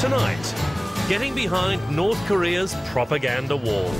Tonight, getting behind North Korea's propaganda wall.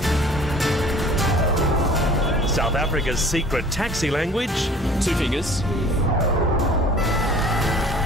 South Africa's secret taxi language. Two fingers.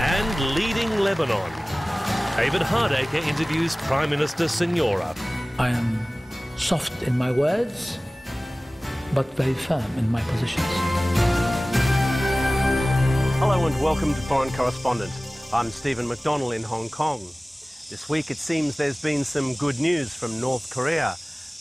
And leading Lebanon. David Hardacre interviews Prime Minister Siniora. I am soft in my words, but very firm in my positions. Hello and welcome to Foreign Correspondent. I'm Stephen McDonell in Hong Kong. This week it seems there's been some good news from North Korea.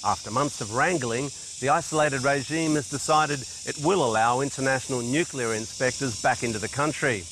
After months of wrangling, the isolated regime has decided it will allow international nuclear inspectors back into the country.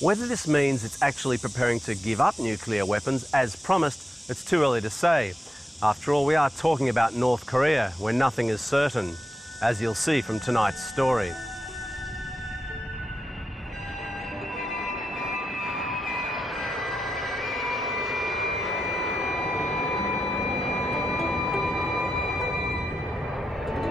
Whether this means it's actually preparing to give up nuclear weapons as promised, it's too early to say. After all, we are talking about North Korea, where nothing is certain, as you'll see from tonight's story.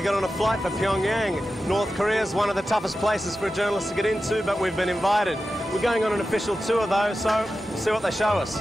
To get on a flight for Pyongyang. North Korea is one of the toughest places for a journalist to get into, but we've been invited. We're going on an official tour though, so we'll see what they show us.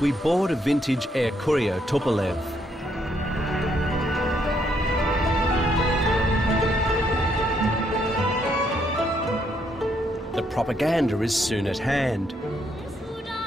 We board a vintage Air Koryo Tupolev. The propaganda is soon at hand.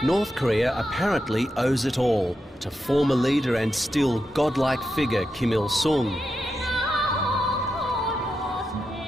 North Korea apparently owes it all to former leader and still godlike figure Kim Il sung.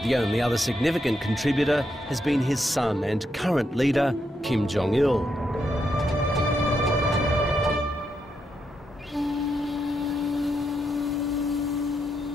The only other significant contributor has been his son and current leader, Kim Jong il.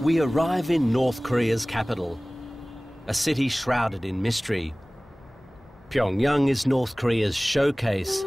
We arrive in North Korea's capital, a city shrouded in mystery. Pyongyang is North Korea's showcase,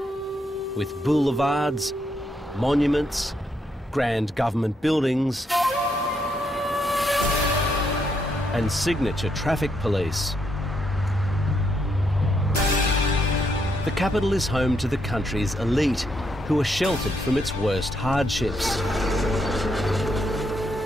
with boulevards, monuments, grand government buildings, and signature traffic police. The capital is home to the country's elite, who are sheltered from its worst hardships.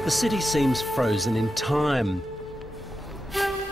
The city seems frozen in time.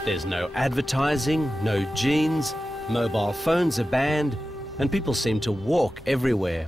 There's no advertising, no jeans, mobile phones are banned, and people seem to walk everywhere.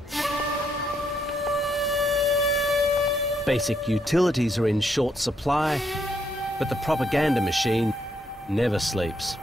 Basic utilities are in short supply, but the propaganda machine never sleeps.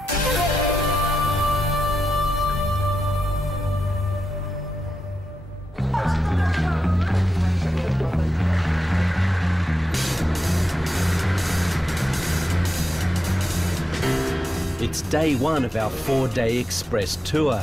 It's day one of our four-day express tour.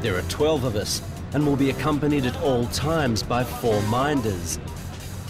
There are 12 of us and we'll be accompanied at all times by four minders.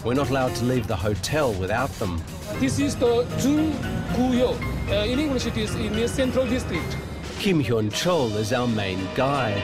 We're not allowed to leave the hotel without them. This is the Jungguyo. Uh, in English, it is in the central district. Kim Hyun Chol is our main guide.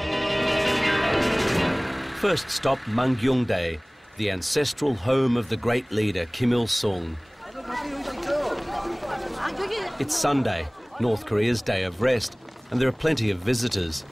First stop Mangyongdae, the ancestral home of the great leader Kim Il sung. It's Sunday, North Korea's day of rest, and there are plenty of visitors.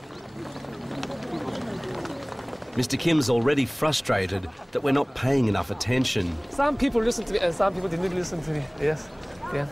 Mr. Kim's already frustrated that we're not paying enough attention. Some people listen to me and some people didn't listen to me. Yes. Yeah.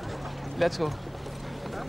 Let's go.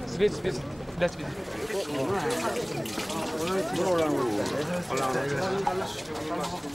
Speech, speech. Let's speak.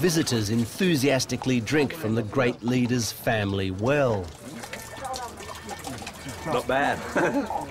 Visitors enthusiastically drink from the great leader's family well. Not bad.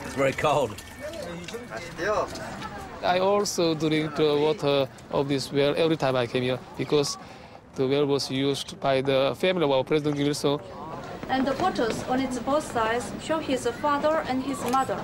it's very cold. I also drink the water of this well every time I came here because the well was used by the family of President Kim Il-sung. And the photos on its both sides show his father and his mother.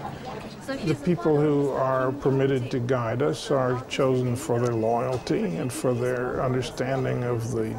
So The people who are permitted to guide us are chosen for their loyalty and for their understanding of the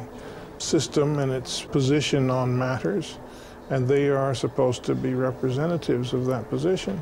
system and its position on matters, and they are supposed to be representatives of that position.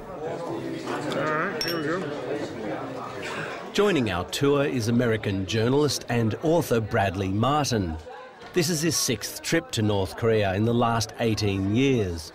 Joining our tour is American journalist and author Bradley Martin. This is his sixth trip to North Korea in the last 18 years.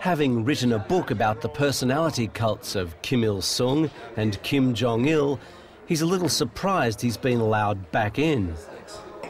Having written a book about the personality cults of Kim Il sung and Kim Jong il, he's a little surprised he's been allowed back in.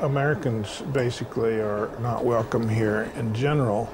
Americans basically are not welcome here in general.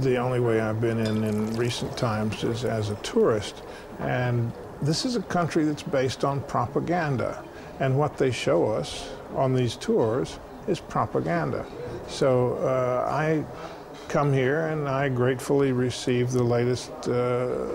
The only way I've been in in recent times is as a tourist. And this is a country that's based on propaganda. And what they show us on these tours is propaganda. So uh, I come here and I gratefully receive the latest uh,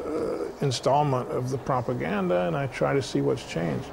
installment of the propaganda and I try to see what's changed.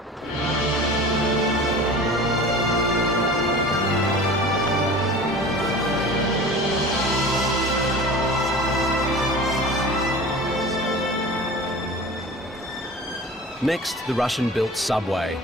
Next, the Russian built subway.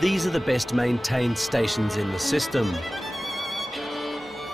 These are the best maintained stations in the system,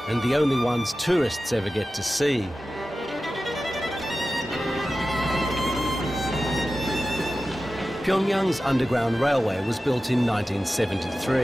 and the only ones tourists ever get to see. Pyongyang's Underground Railway was built in 1973.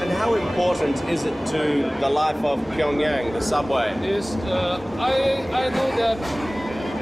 And how important is it to the life of Pyongyang, the subway? Is uh, I I know that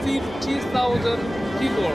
fifty thousand people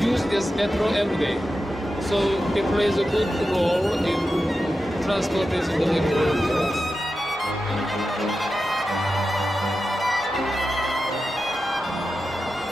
use this metro every day, so it plays a good role in transportation delivery.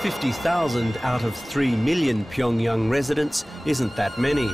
Fifty thousand out of three million Pyongyang residents isn't that many.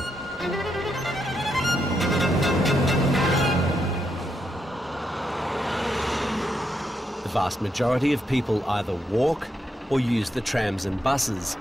The vast majority of people either walk or use the trams and buses.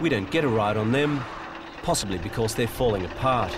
We don't get a ride on them, possibly because they're falling apart.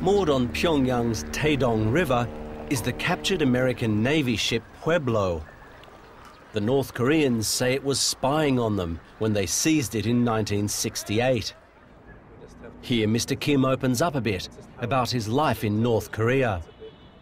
Moored on Pyongyang's Taedong River is the captured American Navy ship Pueblo. The North Koreans say it was spying on them when they seized it in 1968. Here, Mr. Kim opens up a bit about his life in North Korea.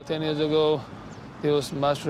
Ten years ago, there was much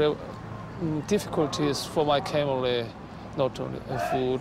difficulties for my family, not only food,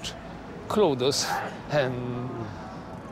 clothes, and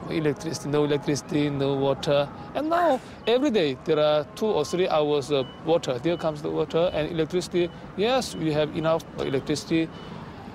electricity, no electricity, no water. And now, every day, there are two or three hours of water. There comes the water and electricity. Yes, we have enough electricity.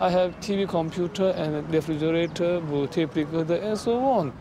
I have TV, computer, and refrigerator, tape recorder, and so on.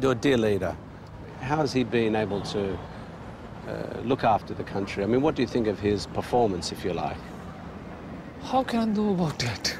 Your dear leader, how has he been able to uh, look after the country? I mean, what do you think of his performance, if you like? How can I know about that?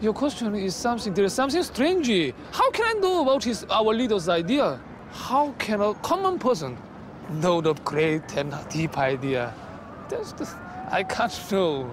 Your question is something, there is something strange. How can I know about his, our leader's idea? How can a common person know the great and deep idea? That's the, I can't know.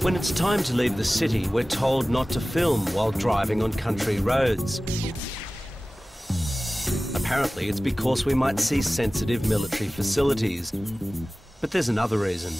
When it's time to leave the city, we're told not to film while driving on country roads. Apparently, it's because we might see sensitive military facilities. But there's another reason.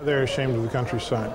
They're ashamed of the countryside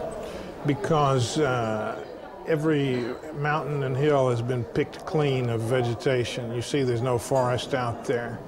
because uh, every mountain and hill has been picked clean of vegetation. You see, there's no forest out there.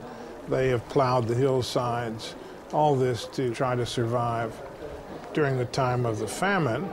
They have plowed the hillsides, all this to try to survive. During the time of the famine,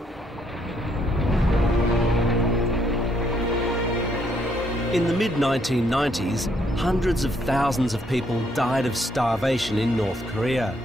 In the mid 1990s, hundreds of thousands of people died of starvation in North Korea.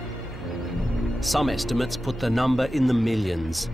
Some estimates put the number in the millions.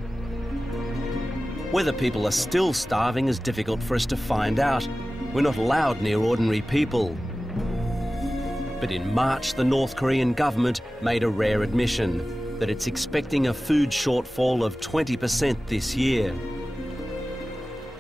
Whether people are still starving is difficult for us to find out. We're not allowed near ordinary people. But in March, the North Korean government made a rare admission that it's expecting a food shortfall of 20% this year.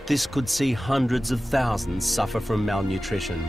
This could see hundreds of thousands suffer from malnutrition.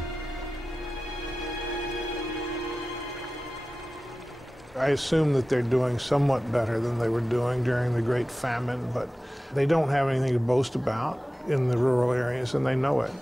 I assume that they're doing somewhat better than they were doing during the Great Famine, but they don't have anything to boast about in the rural areas, and they know it.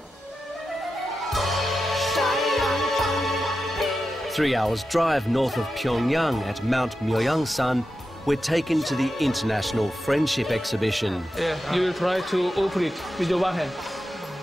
Three hours drive north of Pyongyang at Mount Myohyangsan, we're taken to the International Friendship Exhibition, Yeah, you will try to open it with your one hand.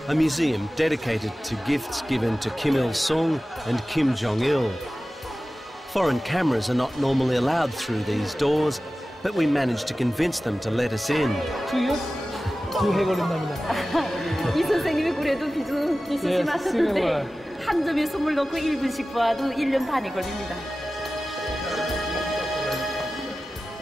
a museum dedicated to gifts given to Kim Il sung and Kim Jong il. Foreign cameras are not normally allowed through these doors, but we managed to convince them to let us in. Two years? 두 해버린답니다. 이 선생님이 그래도 비중 예, 기시심하셨는데 한 점에 숨을 넣고 1분씩 봐도 1년 반이 걸립니다.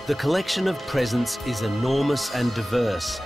The collection of presents is enormous and diverse,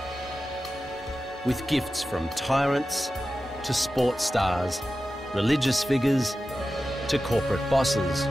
with gifts from tyrants to sports stars, religious figures to corporate bosses.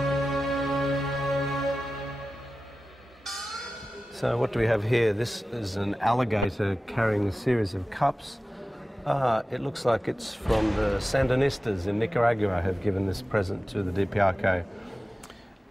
So what do we have here? This is an alligator carrying a series of cups. Uh, it looks like it's from the Sandinistas in Nicaragua have given this present to the DPRK.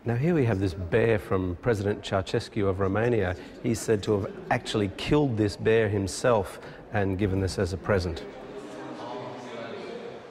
Now here we have this bear from President Ceausescu of Romania. He's said to have actually killed this bear himself and given this as a present.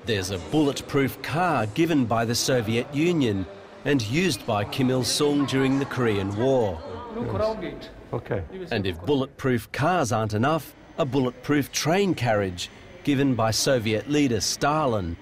There's a bulletproof car given by the Soviet Union and used by Kim Il-sung during the Korean War. Look around it. Okay. And if bulletproof cars aren't enough, a bulletproof train carriage given by Soviet leader Stalin.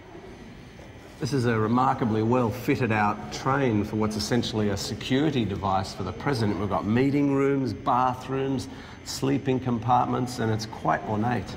This is a remarkably well fitted out train for what's essentially a security device for the president. We've got meeting rooms, bathrooms, sleeping compartments, and it's quite ornate.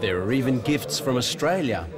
There are even gifts from Australia.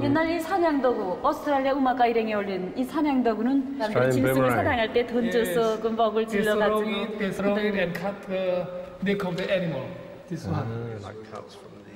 옛날 이 사냥도구, 오스트랄리아 음악가 일행에 올린 이 사냥도구는 Australian 짐승을 boomerang. 사냥할 때 던져서 그 먹을 They 질러 throw 가지고 it, they throw it and cut the neck of the animal. This one.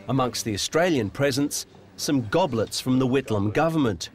Amongst the Australian presents, some goblets from the Whitlam government.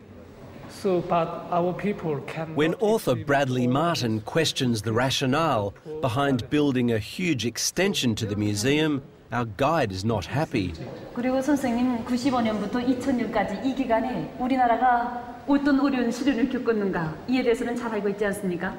So, but our people can. When author Bradley Martin questions the rationale behind building a huge extension to the museum, our guide is not happy. 그리고 선생님 95년부터 2000년까지 이 기간에 우리나라가 어떤 어려운 시련을 겪었는가 이에 대해서는 잘 알고 있지 않습니까?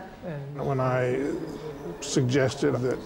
When I suggested that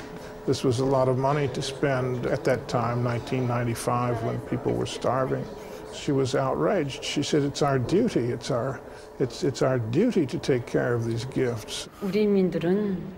this was a lot of money to spend at that time, 1995, when people were starving, she was outraged. She said, "It's our duty. It's our, it's it's our duty to take care of these gifts." 우리 인민들은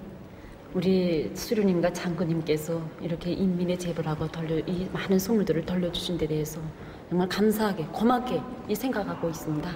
우리 수령님과 장군님께서 이렇게 인민의 재벌하고 돌려 이 많은 선물들을 돌려주신 데 대해서 정말 감사하게 고맙게 이 생각하고 있습니다.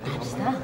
합시다.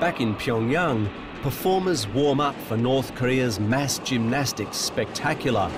Back in Pyongyang, performers warm up for North Korea's mass gymnastics spectacular.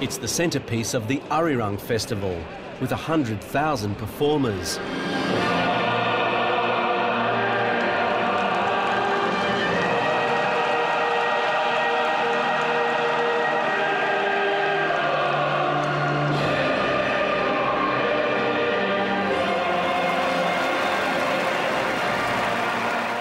It's the centerpiece of the Arirang Festival, with 100,000 performers.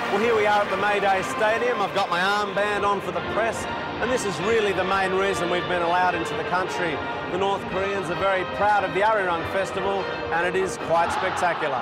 Well, here we are at the Mayday Stadium. I've got my armband on for the press, and this is really the main reason we've been allowed into the country. The North Koreans are very proud of the Arirang Festival, and it is quite spectacular.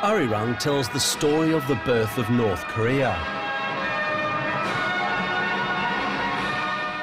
Arirang tells the story of the birth of North Korea.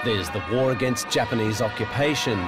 There's the war against Japanese occupation.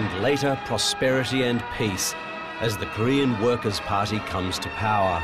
And later, prosperity and peace as the Korean Workers' Party comes to power.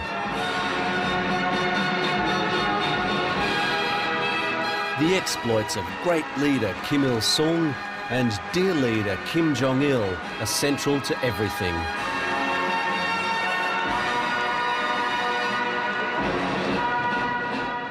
The exploits of great leader Kim Il sung and dear leader Kim Jong il are central to everything.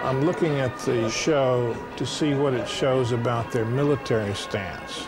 I'm looking at the show to see what it shows about their military stance.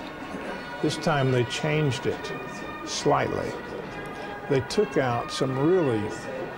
This time they changed it slightly. They took out some really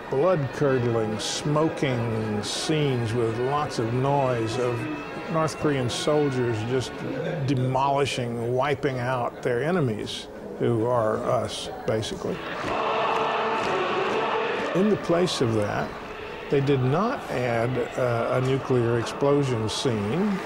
blood curdling, smoking scenes with lots of noise of North Korean soldiers just demolishing, wiping out their enemies, who are us, basically. In the place of that, they did not add uh, a nuclear explosion scene.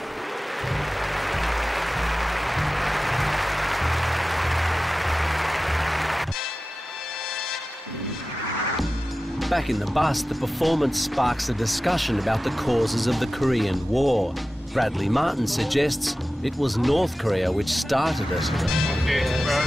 Back in the bus, the performance sparks a discussion about the causes of the Korean War. Bradley Martin suggests it was North Korea which started it.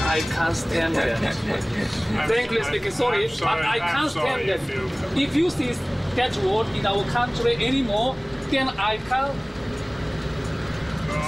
I can't stand that. Frankly speaking, sorry, but I can't stand that. If you see that word in our country anymore, then I can't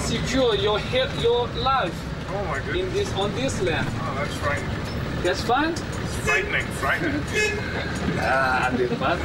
secure your he- your life Oh my in this on this land. Oh, that's frightening. That's fine. Frightening, frightening. Ah, that's fine.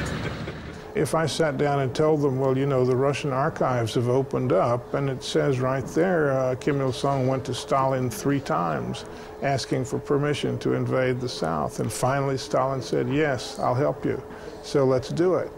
If I sat down and told them, well, you know, the Russian archives have opened up, and it says right there uh, Kim Il sung went to Stalin three times asking for permission to invade the South, and finally Stalin said, yes, I'll help you, so let's do it.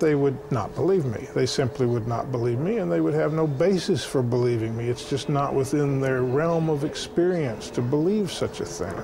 They would not believe me. They simply would not believe me, and they would have no basis for believing me. It's just not within their realm of experience to believe such a thing.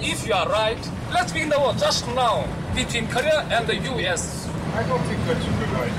If you are right, let's begin the war just now between Korea and the U.S. I don't think that you could right.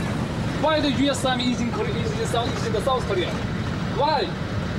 Why the U.S. Army is in Korea, is in South, is in the South Korea? Why?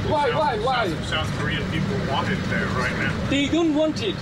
Why? Why? Why? South Korean people want it there right now. They don't want it.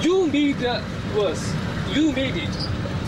You made the worse. You made it.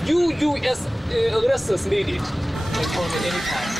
You U.S. Uh, aggressors made it. They call me anytime.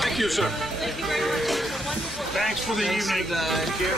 Thank you, sir. Thank you very much. Thanks for the evening. Thank you.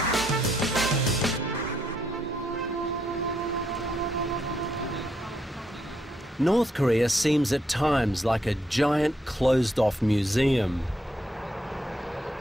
North Korea seems at times like a giant closed-off museum.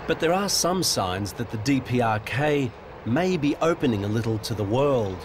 But there are some signs that the DPRK may be opening a little to the world.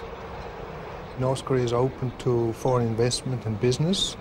North Korea is open to foreign investment and business.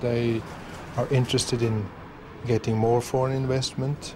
They are interested in getting more foreign investment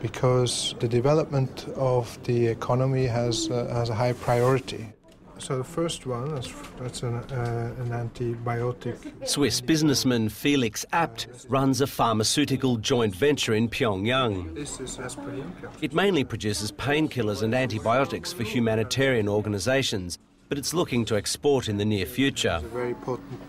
because the development of the economy has, uh, has a high priority. So the first one, that's, that's an, uh, an antibiotic. Swiss businessman Felix Abt runs a pharmaceutical joint venture in Pyongyang. This is aspirin. It mainly produces painkillers and antibiotics for humanitarian organisations, but it's looking to export in the near future. A very potent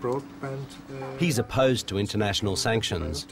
broadband. Uh, He's opposed to international sanctions.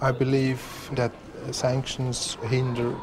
I believe that sanctions hinder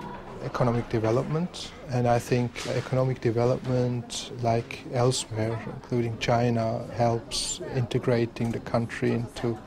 economic development, and I think economic development, like elsewhere, including China, helps integrating the country into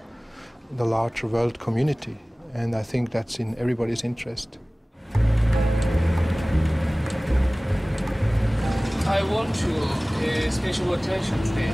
the larger world community, and I think that's in everybody's interest. I want to pay special attention today.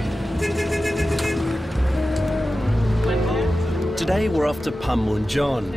Today we're off to Panmunjom,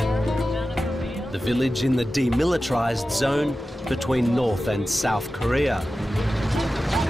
the village in the demilitarized zone between North and South Korea.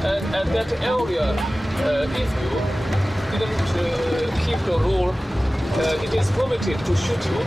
And at that area, uh, if you didn't uh, keep the rule, uh, it is permitted to shoot you.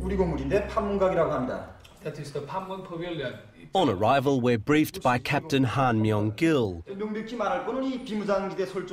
우리 건물인데 판문각이라고 합니다. That is the Panmun Pavilion. On arrival, we're briefed by Captain Han Myung-gil.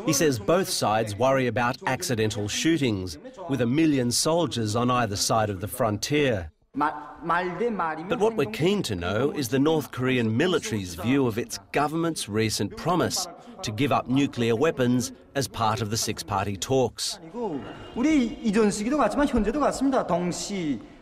He says both sides worry about accidental shootings, with a million soldiers on either side of the frontier. But what we're keen to know is the North Korean military's view of its government's recent promise to give up nuclear weapons as part of the six party talks.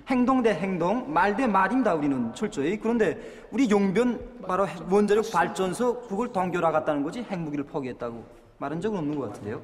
행동 대 행동, 말 대 말입니다. 우리는 철저히 그런데 우리 용변 바로 원자력 발전소 그걸 동결하겠다는 거지 핵무기를 포기했다고 말한 적은 없는 것 같은데요.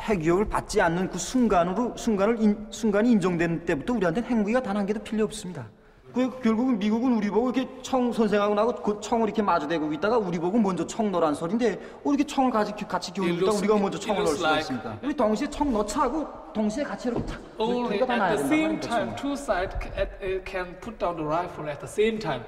핵 위협을 받지 않는 그 순간으로 순간을 인, 순간이 인정된 때부터 우리한테는 핵무기가 단 한 개도 필요 없습니다. 그 결국은 미국은 우리 보고 이렇게 총 선생하고 나고 그 총을 이렇게 마주대고 있다가 우리 보고 먼저 총 넣으란 소리인데 어, 이렇게 총을 같이 같이 교육을 있다가 우리가 먼저 총을 넣을 수가 있습니까? 우리 동시에 총 넣자고 동시에 같이 이렇게 탁 Only 우리가 다 at 놔야 the 된다 same 말인 time, 거죠. two sides ca- at- uh, can put down the rifle at the same time.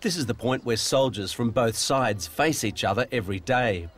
This is the point where soldiers from both sides face each other every day.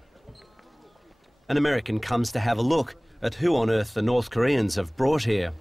An American comes to have a look at who on earth the North Koreans have brought here.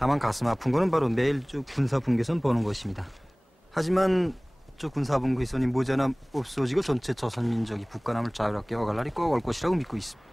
다만 가슴 아픈 거는 바로 매일 쭉 군사분계선 보는 것입니다. 하지만 저 군사분계선이 모자나 없어지고 전체 조선민족이 북한함을 자유롭게 어갈 날이 꼭 올 것이라고 믿고 있습니다.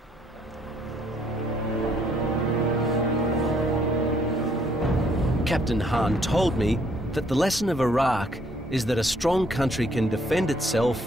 Captain Han told me that the lesson of Iraq is that a strong country can defend itself,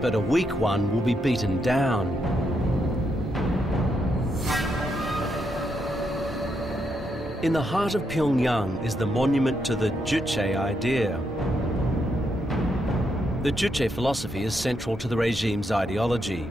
but a weak one will be beaten down. In the heart of Pyongyang is the monument to the Juche idea. The Juche philosophy is central to the regime's ideology.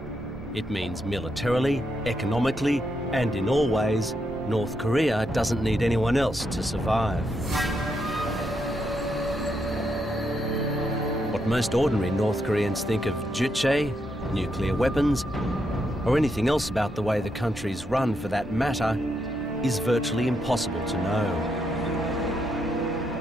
It means militarily, economically, and in all ways, North Korea doesn't need anyone else to survive. What most ordinary North Koreans think of Juche, nuclear weapons, or anything else about the way the country's run for that matter, is virtually impossible to know.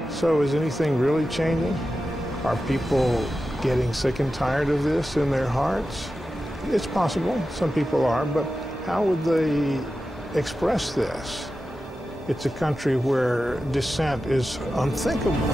So is anything really changing? Are people getting sick and tired of this in their hearts? It's possible, some people are, but how would they express this? It's a country where dissent is unthinkable.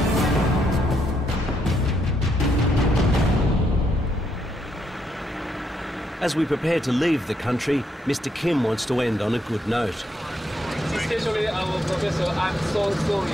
As we prepare to leave the country, Mr. Kim wants to end on a good note. Especially our professor, I'm so sorry.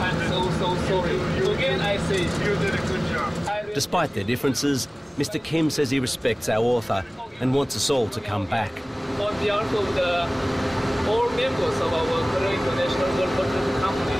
I'm so, so sorry. Again, I say, you did a good job. Despite their differences, Mr. Kim says he respects our author and wants us all to come back. On behalf of the all members of our Korea International World Cultural Company,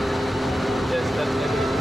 yes, that's definitely.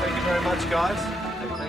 Thank you very much, guys.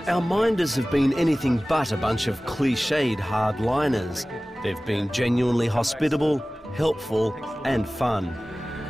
Our minders have been anything but a bunch of cliched hardliners. They've been genuinely hospitable, helpful, and fun.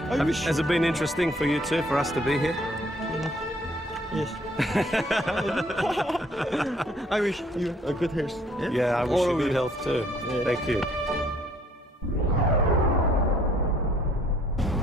Has it been interesting for you two, for us to be here? Mm. Yes. I wish you a good health. Yeah, I wish All you good you. health too. Thank you.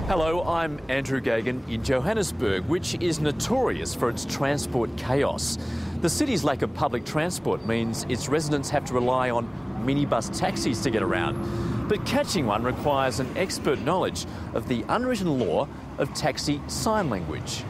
Hello, I'm Andrew Geoghegan in Johannesburg, which is notorious for its transport chaos. The city's lack of public transport means its residents have to rely on minibus taxis to get around. But catching one requires an expert knowledge of the unwritten law of taxi sign language.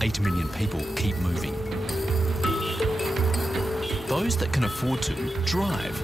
8 million people keep moving? Those that can afford to drive.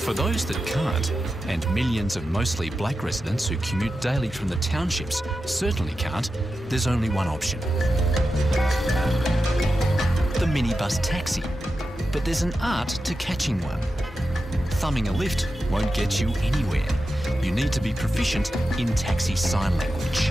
For those that can't, and millions of mostly black residents who commute daily from the townships certainly can't, there's only one option. The minibus taxi. But there's an art to catching one. Thumbing a lift won't get you anywhere. You need to be proficient in taxi sign language.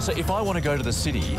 So if I want to go to the city,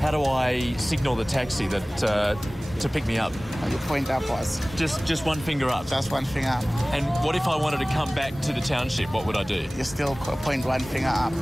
how do I signal the taxi that uh, to pick me up? You point upwards. Just just one finger up. Just one finger up. And what if I wanted to come back to the township? What would I do? You still point one finger up.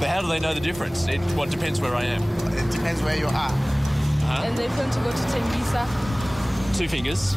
But how do they know the difference? It what depends where I am. It depends where you are. Huh? And they plan to go to Tembisa, Two fingers.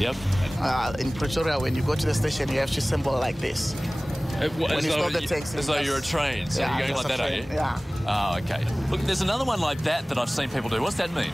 Yep. Uh, in Pretoria, when you go to the station, you have to symbol like this. Uh, what, When as, you though, stop the you- taxi, as though that's- you're a train. So Yeah, you're going that's like a that, are you? yeah. Oh, okay. Look, there's another one like that that I've seen people do. What's that mean?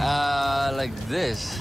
Uh, like this.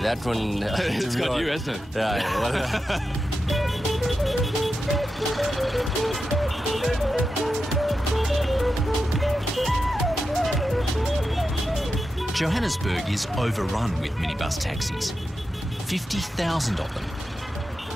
That one. uh, to It's be got you, hasn't it? Yeah. Johannesburg is overrun with minibus taxis. 50,000 of them.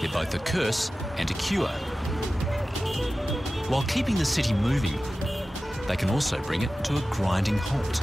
They're both a curse and a cure. While keeping the city moving, they can also bring it to a grinding halt.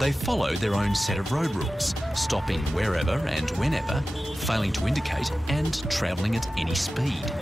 They follow their own set of road rules, stopping wherever and whenever, failing to indicate, and travelling at any speed.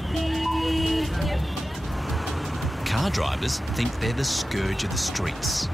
Car drivers think they're the scourge of the streets.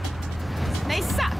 They suck.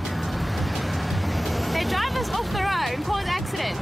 They drive us off the road and cause accidents.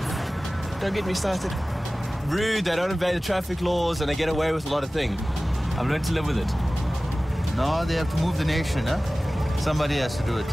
Don't get me started. Rude, they don't obey the traffic laws, and they get away with a lot of things. I've learned to live with it. No, they have to move the nation, huh? Somebody has to do it.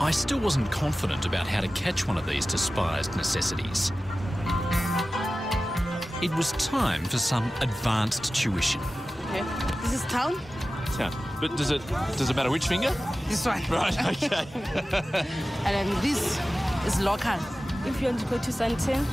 I still wasn't confident about how to catch one of these despised necessities. It was time for some advanced tuition. Okay. This is town. Town. But does it does it matter which finger? This one. Right. Okay. and then this is local. If you want to go to Santin,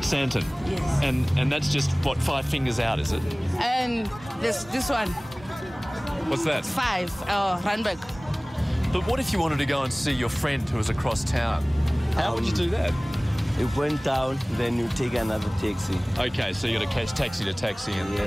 Sandton. Yes. And and that's just what five fingers out, is it? and this this one What's that? five. Uh, Randburg. But what if you wanted to go and see your friend who was across town? How would you do that? You went down, then you take another taxi. Okay, so you got to catch taxi to taxi and.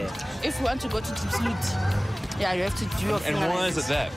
If you want to go to Diepsloot, yeah, you have to do your And, and why is it that?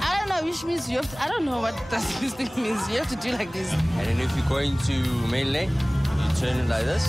I don't don't know, which means you have to, I don't know what does this thing means. You have to do like this. And then if you're going to main lane, you turn it like this.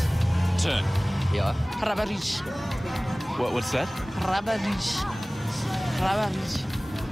Turn. Yeah. Rubber Ridge. What, what's that? Rubber Ridge. Rubber Ridge.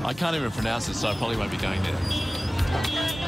I can't even pronounce it, so I probably won't be going there.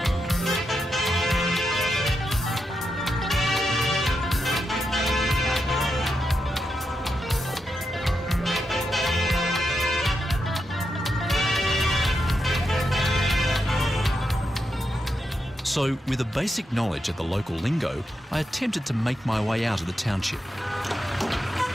So, with a basic knowledge of the local lingo, I attempted to make my way out of the township.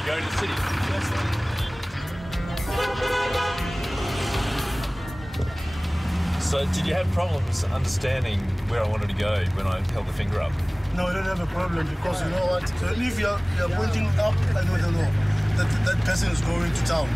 Go to the city. So, did you have problems understanding where I wanted to go when I held the finger up? No, I don't have a problem because you know what? So if you're, you're pointing up, I know the law. That, that person is going to town.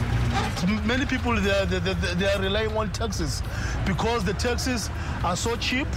Many people, they are, they, they, they are relying on taxis because the taxis are so cheap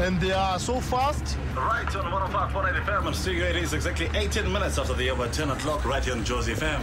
and they are so fast. Right on 105.8 FM on Studio 8 is exactly 18 minutes after the hour 10 o'clock right here on Jozi FM.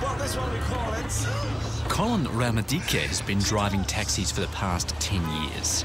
Well, this one we call it. Colin Ramadike has been driving taxis for the past 10 years.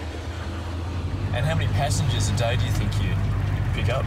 And how many passengers a day do you think you pick up?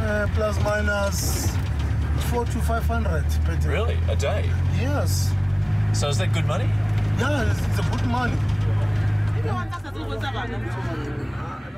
Uh, plus minus four to 500 per day. Really? A day? Yes. So, is that good money? Yeah, it's, it's a good money.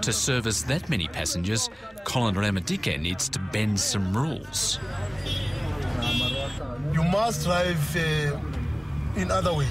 To service that many passengers, Colin Ramadike needs to bend some rules. You must drive uh, in other way.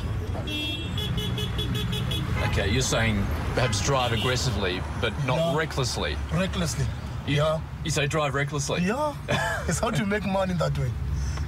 Okay, you're saying perhaps drive aggressively, but not recklessly. Recklessly. Yeah. You say drive recklessly? Yeah. it's how to make money that way.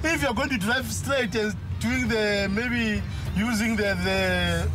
If you're going to drive straight and doing the maybe using the the,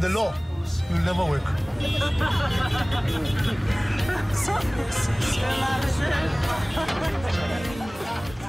the law, will never work.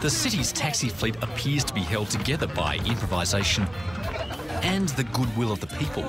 The city's taxi fleet appears to be held together by improvisation and the goodwill of the people,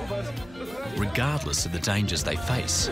regardless of the dangers they face.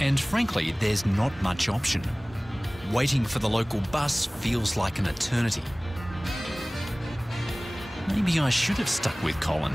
And frankly, there's not much option. Waiting for the local bus feels like an eternity. Maybe I should have stuck with Colin.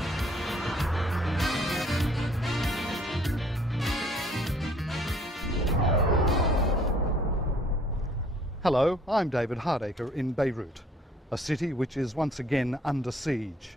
Hello, I'm David Hardacre in Beirut, a city which is once again under siege.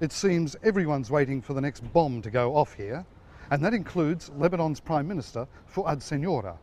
It seems everyone's waiting for the next bomb to go off here, and that includes Lebanon's Prime Minister, Fuad Siniora.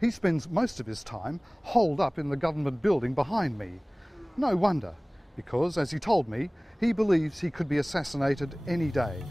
He spends most of his time holed up in the government building behind me. No wonder, because, as he told me, he believes he could be assassinated any day.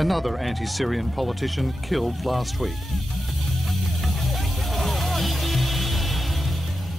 Another anti Syrian politician killed last week.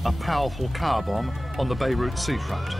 A powerful car bomb on the Beirut seafront.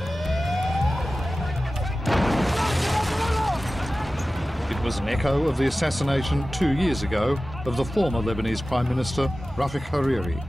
It was an echo of the assassination two years ago of the former Lebanese Prime Minister Rafik Hariri.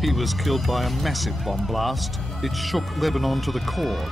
He was killed by a massive bomb blast. It shook Lebanon to the core.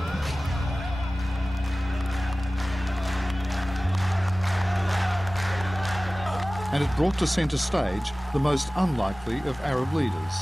And it brought to centre stage the most unlikely of Arab leaders.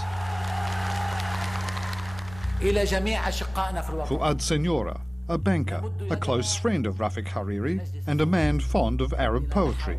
Fuad Siniora, a banker, a close friend of Rafik Hariri, and a man fond of Arab poetry.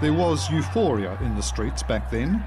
There was euphoria in the streets back then.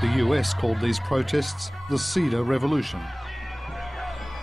The US called these protests the Cedar Revolution.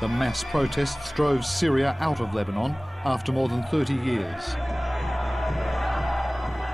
The mass protests drove Syria out of Lebanon after more than 30 years.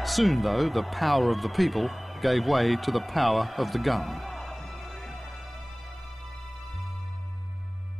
Soon, though, the power of the people gave way to the power of the gun.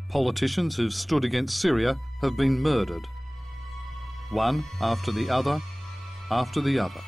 Politicians who've stood against Syria have been murdered. One after the other, after the other.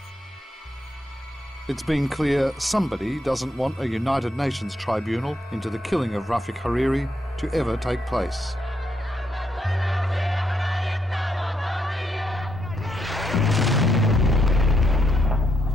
It's been clear somebody doesn't want a United Nations tribunal into the killing of Rafik Hariri to ever take place.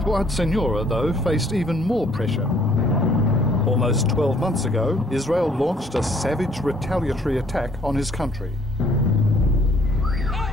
Fuad Siniora, though, faced even more pressure. Almost 12 months ago, Israel launched a savage retaliatory attack on his country.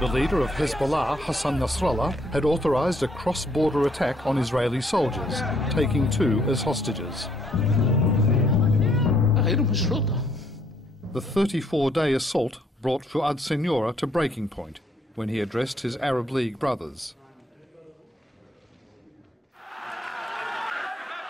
The leader of Hezbollah, Hassan Nasrallah, had authorized a cross border attack on Israeli soldiers, taking two as hostages. The 34 day assault brought Fuad Siniora to breaking point when he addressed his Arab League brothers.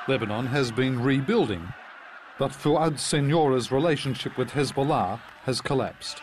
Lebanon has been rebuilding, but Fuad Siniora's relationship with Hezbollah has collapsed.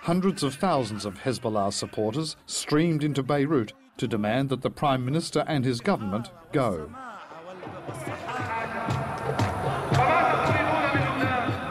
Hundreds of thousands of Hezbollah supporters streamed into Beirut to demand that the Prime Minister and his government go.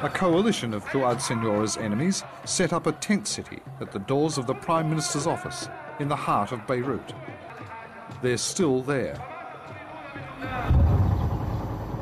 A coalition of Fuad Siniora's enemies set up a tent city at the doors of the Prime Minister's office in the heart of Beirut. They're still there.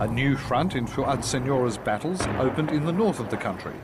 A new front in Fuad Siniora's battles opened in the north of the country.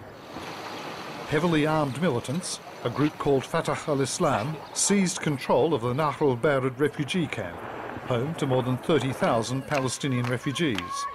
Heavily armed militants, a group called Fatah al-Islam, seized control of the Nahr al-Bared refugee camp, home to more than 30,000 Palestinian refugees.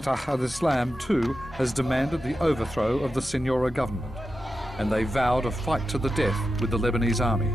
Fatah al-Islam too has demanded the overthrow of the Siniora government, and they vowed a fight to the death with the Lebanese army.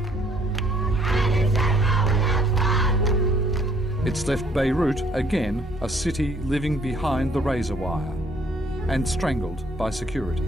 It's left Beirut again a city living behind the razor wire and strangled by security.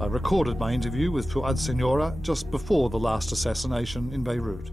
I recorded my interview with Fuad Siniora just before the last assassination in Beirut.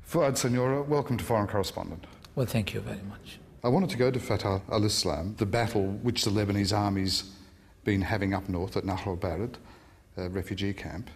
Fuad Siniora, welcome to Foreign Correspondent. Well, thank you very much. I wanted to go to Fatah al Islam, the battle which the Lebanese army's been having up north at Nahr al Bared, a refugee camp.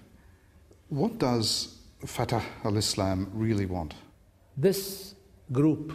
What does Fatah al Islam really want? This group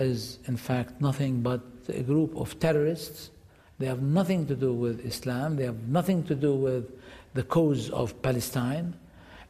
is, in fact, nothing but a group of terrorists. They have nothing to do with Islam, they have nothing to do with the cause of Palestine.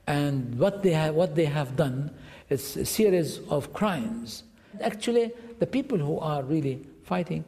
And what they have, what they have done is a series of crimes. Actually, the people who are really fighting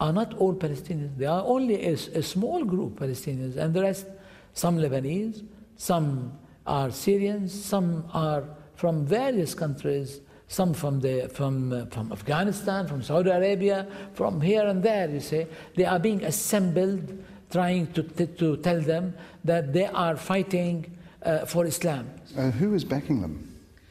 are not all Palestinians. They are only a, a small group Palestinians, and the rest, some Lebanese, some are Syrians, some are from various countries, some from, the, from, uh, from Afghanistan, from Saudi Arabia, from here and there, you see. They are being assembled, trying to, to tell them that they are fighting uh, for Islam. Uh, who is backing them?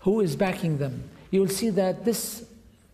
Who is backing them? You will see that this,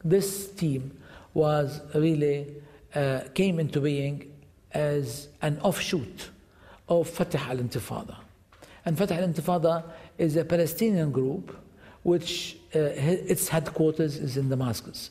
this team was really uh, came into being as an offshoot of Fatah al-Intifada. And Fatah al-Intifada is a Palestinian group which uh, its headquarters is in Damascus.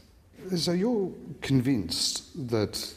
So you're convinced that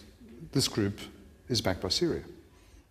this group is backed by Syria?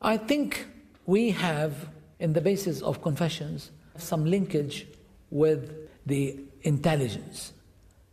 I think we have, in the basis of confessions, some linkage with the intelligence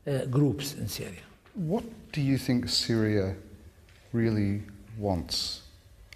uh, groups in Syria. What do you think Syria really wants?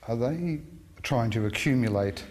Are they trying to accumulate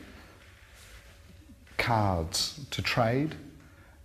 cards to trade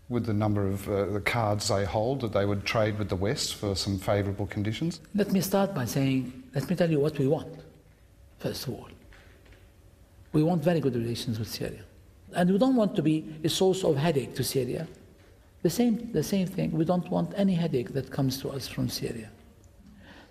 with the number of uh, the cards they hold that they would trade with the West for some favourable conditions? Let me start by saying, let me tell you what we want, first of all. We want very good relations with Syria. And we don't want to be a source of headache to Syria. The same, the same thing, we don't want any headache that comes to us from Syria.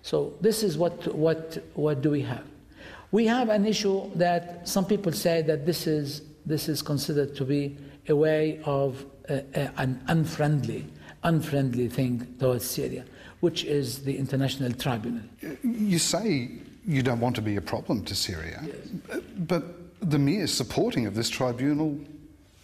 So this is what, what, what do we have? We have an issue that some people say that this is, this is considered to be a way of uh, uh, an unfriendly, unfriendly thing towards Syria, which is the International Tribunal. You say you don't want to be a problem to Syria, yes. but the mere supporting of this tribunal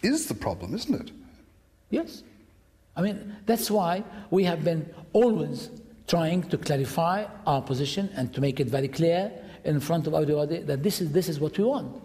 is the problem, isn't it? Yes. I mean, that's why we have been always trying to clarify our position and to make it very clear in front of everybody that this is, this is what we want.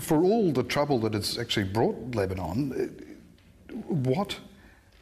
For all the trouble that it's actually brought Lebanon, what,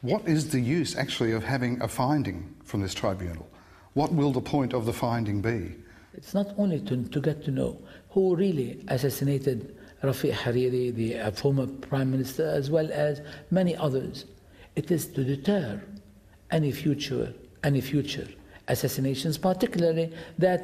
what is the use actually of having a finding from this tribunal? What will the point of the finding be? It's not only to, to get to know who really assassinated Rafiq Hariri, the uh, former prime minister, as well as many others. It is to deter any future, any future assassinations, particularly that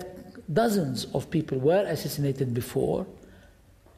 dozens of people were assassinated before.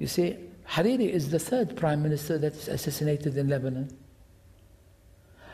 You see, Hariri is the third prime minister that is assassinated in Lebanon.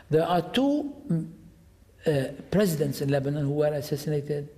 There are two mm, uh, presidents in Lebanon who were assassinated.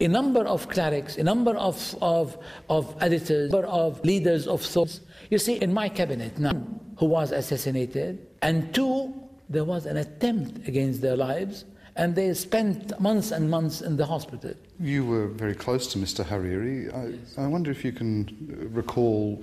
A number of clerics, a number of, of, of editors, a number of leaders of thoughts. You see, in my cabinet, none who was assassinated, and two, there was an attempt against their lives, and they spent months and months in the hospital. You were very close to Mr. Hariri. I, I wonder if you can recall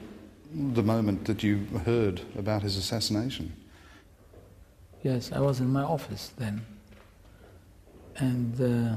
the moment that you heard about his assassination. Yes, I was in my office then, and uh,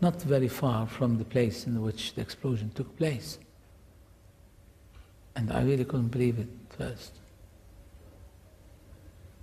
not very far from the place in which the explosion took place. And I really couldn't believe it first.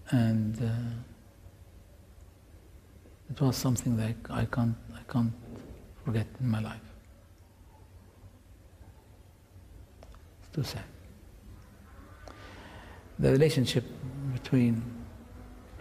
And uh, it was something that I can't, I can't forget in my life. It's too sad. The relationship between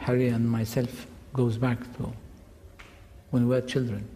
Hariri and myself goes back to when we were children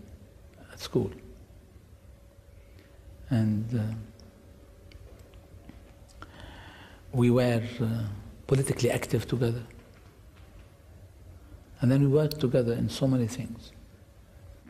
at school. And uh, we were uh, politically active together. And then we worked together in so many things.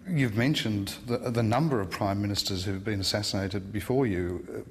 You've mentioned the, the number of prime ministers who've been assassinated before you.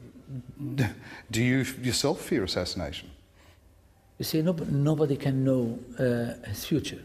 Uh, Do you yourself fear assassination? You see, no, nobody can know uh, his future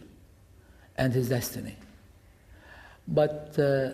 and his destiny. But uh,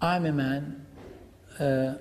I'm a man uh,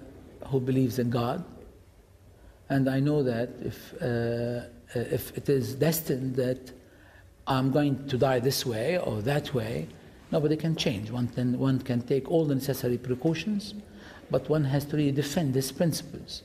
who believes in God, and I know that if, uh, if it is destined that I'm going to die this way or that way, nobody can change. One can, one can take all the necessary precautions, but one has to really defend his principles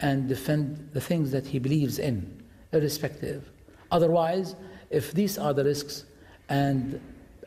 and defend the things that he believes in, irrespective. Otherwise, if these are the risks and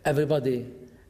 everybody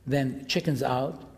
then chickens out,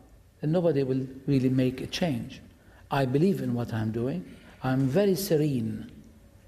then nobody will really make a change. I believe in what I'm doing. I'm very serene.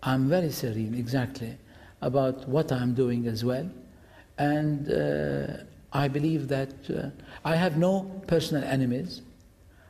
I'm very serene, exactly, about what I'm doing as well. And uh, I believe that uh, I have no personal enemies.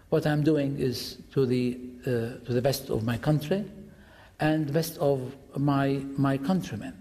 What I'm doing is to the, uh, to the best of my country and best of my, my countrymen.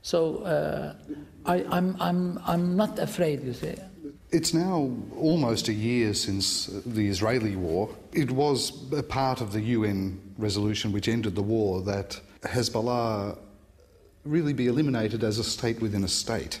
So uh, I, I'm, I'm, I'm not afraid, you see. It's now almost a year since the Israeli war. It was a part of the UN resolution which ended the war that Hezbollah really be eliminated as a state within a state.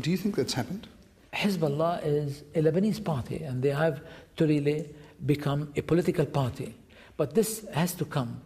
Do you think that's happened? Hezbollah is a Lebanese party and they have to really become a political party. But this has to come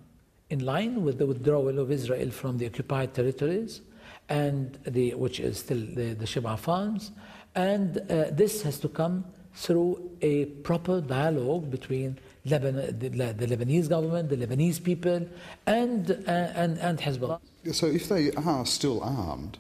in line with the withdrawal of Israel from the occupied territories, and the, which is still the, the Shebaa farms. And uh, this has to come through a proper dialogue between Lebanon, the, the, Lebanese government, the Lebanese people, and, uh, and, and Hezbollah. So, if they are still armed,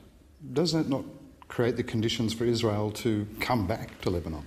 does that not create the conditions for Israel to come back to Lebanon?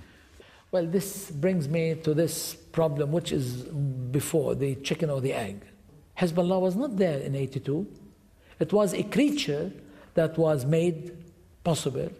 Well, this brings me to this problem, which is before the chicken or the egg. Hezbollah was not there in 82. It was a creature that was made possible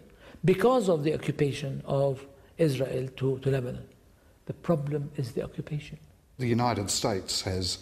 because of the occupation of Israel to, to Lebanon. The problem is the occupation. The United States has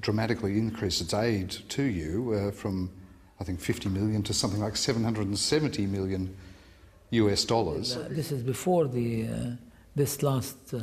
dramatically increased its aid to you uh, from, I think, 50 million to something like 770 million US dollars. Uh, this is before the, uh, this last. Uh,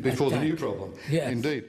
before attack. the new problem. Yes. Indeed.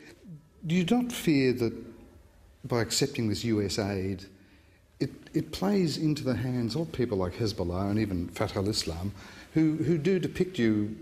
Do you not fear that by accepting this US aid, it, plays into the hands of people like Hezbollah and even Fatah al-Islam, who, who do depict you,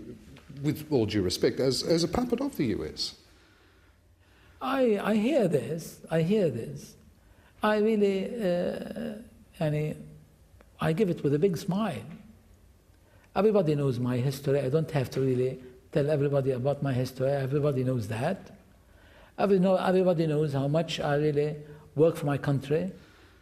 with all due respect, as, as a puppet of the US. I, I hear this, I hear this. I really, uh, yani, I give it with a big smile. Everybody knows my history. I don't have to really tell everybody about my history. Everybody knows that. Everybody knows how much I really work for my country.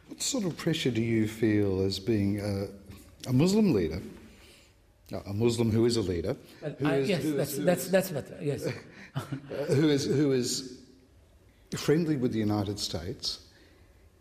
What sort of pressure do you feel as being a, a Muslim leader, a Muslim who is a leader? Well, I, yes, that's, that's, that's better, yes. who, is, who is friendly with the United States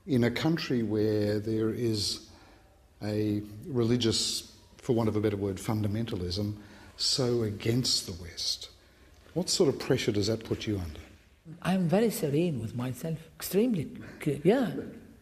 in a country where there is a religious, for want of a better word, fundamentalism so against the West. What sort of pressure does that put you under? I'm very serene with myself, extremely, yeah.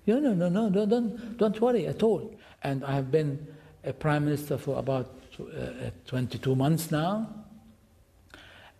No, no, no, no, don't, don't, don't worry at all. And I have been a prime minister for about uh, 22 months now.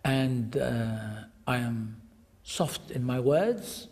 And uh, I am soft in my words,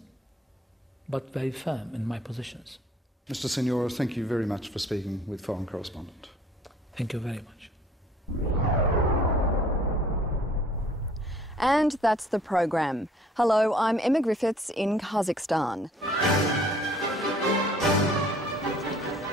but very firm in my positions. Mr. Siniora, thank you very much for speaking with Foreign Correspondent. Thank you very much. And that's the program. Hello, I'm Emma Griffiths in Kazakhstan.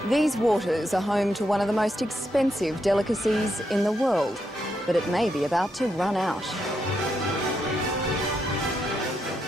These waters are home to one of the most expensive delicacies in the world, but it may be about to run out.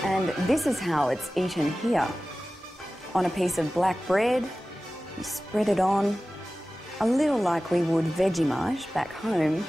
And this is how it's eaten here. On a piece of black bread, you spread it on, a little like we would Vegemite back home.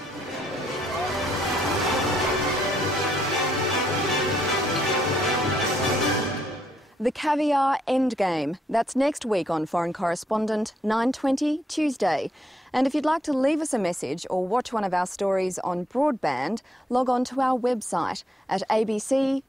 The Caviar Endgame. That's next week on Foreign Correspondent, 9:20 Tuesday. And if you'd like to leave us a message or watch one of our stories on broadband, log on to our website at abc.net.au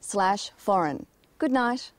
slash foreign. Good night.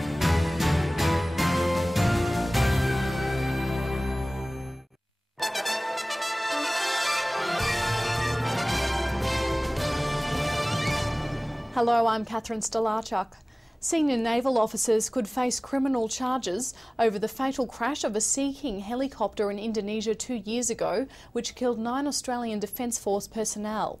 Hello, I'm Catherine Stolarchuk. Senior naval officers could face criminal charges over the fatal crash of a Sea King helicopter in Indonesia two years ago, which killed nine Australian Defence Force personnel.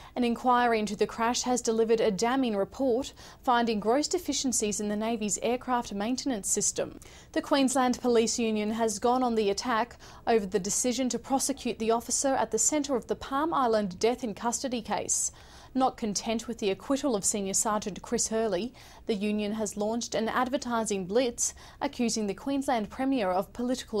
An inquiry into the crash has delivered a damning report finding gross deficiencies in the Navy's aircraft maintenance system. The Queensland Police Union has gone on the attack over the decision to prosecute the officer at the centre of the Palm Island death in custody case. Not content with the acquittal of Senior Sergeant Chris Hurley, the union has launched an advertising blitz accusing the Queensland Premier of political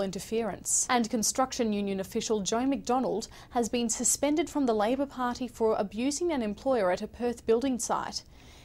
interference. And construction union official Joe McDonald has been suspended from the Labor Party for abusing an employer at a Perth building site.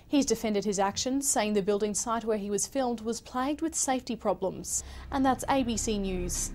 He's defended his actions, saying the building site where he was filmed was plagued with safety problems. And that's ABC News.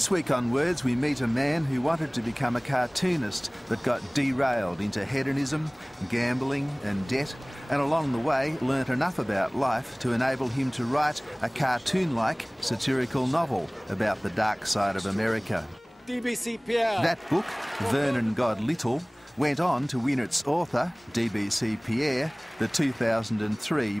This week on Words, we meet a man who wanted to become a cartoonist but got derailed into hedonism, gambling, and debt, and along the way learnt enough about life to enable him to write a cartoon like satirical novel about the dark side of America. DBC Pierre. That book, Vernon God Little, went on to win its author, DBC Pierre, the 2003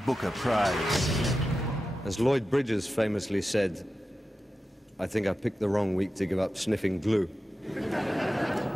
Booker Prize. As Lloyd Bridges famously said, I think I picked the wrong week to give up sniffing glue.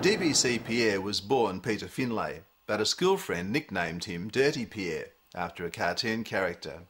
DBC Pierre was born Peter Finlay, but a school friend nicknamed him Dirty Pierre after a cartoon character.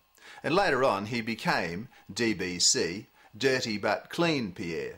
And later on he became DBC, Dirty But Clean Pierre.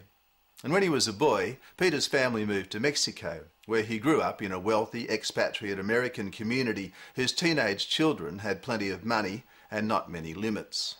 And when he was a boy, Peter's family moved to Mexico, where he grew up in a wealthy expatriate American community whose teenage children had plenty of money and not many limits.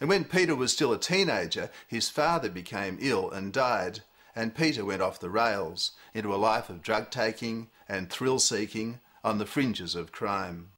And when Peter was still a teenager, his father became ill and died, and Peter went off the rails into a life of drug taking and thrill seeking on the fringes of crime.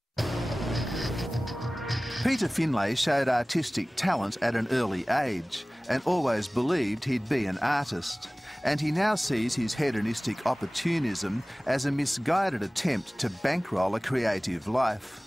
Peter Finlay showed artistic talent at an early age and always believed he'd be an artist. And he now sees his hedonistic opportunism as a misguided attempt to bankroll a creative life.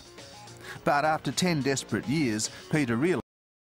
But after 10 desperate years, Peter realised